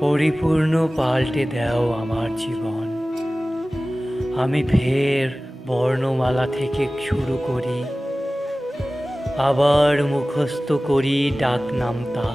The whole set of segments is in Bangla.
পরিপূর্ণ পাল্টে দাও আমার জীবন। আমি ফের বর্ণমালা থেকে শুরু করি। আবার মুখস্থ করি ডাক নামতা।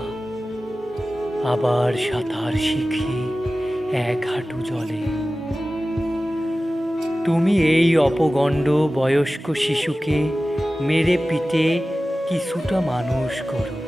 আবার সাঁতার শিখি এক হাঁটু জলে। তুমি এই অপগণ্ড বয়স্ক শিশুকে মেরে পিটে কিছুটা মানুষ করো।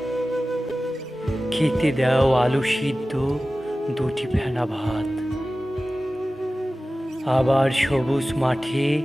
খেতে দাও আলু সিদ্ধ দুটি ফেনা ভাত। আবার সবুজ মাঠে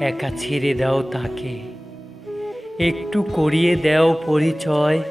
একা ছেড়ে দাও তাকে। একটু করিয়ে দাও পরিচয়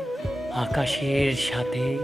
আকাশের সাথে।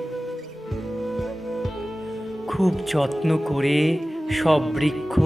খুব যত্ন করে সব বৃক্ষ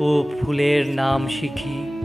ও ফুলের নাম শিখি।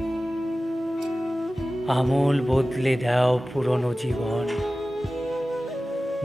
আমল বদলে দাও পুরনো জীবন।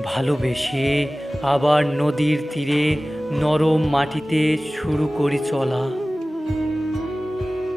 ভালোবেসে আবার নদীর তীরে নরম মাটিতে শুরু করি চলা।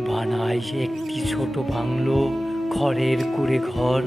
বানাই একটি ছোট বাংলো খড়ের কুড়ে ঘর।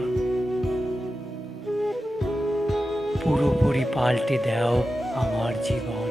পুরোপুরি পাল্টে দাও আমার জীবন।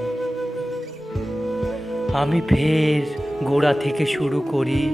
আমি ফের গোড়া থেকে শুরু করি।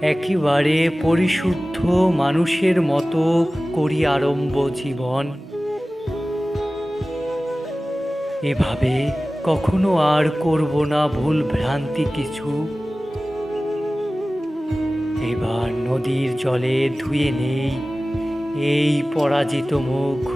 একেবারে পরিশুদ্ধ মানুষের মতো করি আরম্ভ জীবন। এভাবে কখনো আর করব না ভুল ভ্রান্তি কিছু। এবার নদীর জলে ধুয়ে নেই এই পরাজিত মুখ।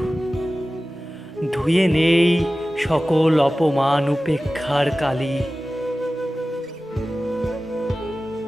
ধুয়ে নেই সকল অপমান উপেক্ষার কালি।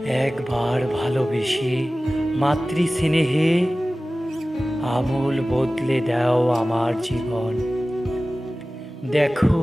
একবার ভালোবেসে মাতৃস্নেহে আমূল বদলে দাও আমার জীবন। দেখো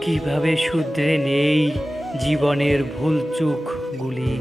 কীভাবে শুধরে নেই জীবনের ভুল চুকগুলি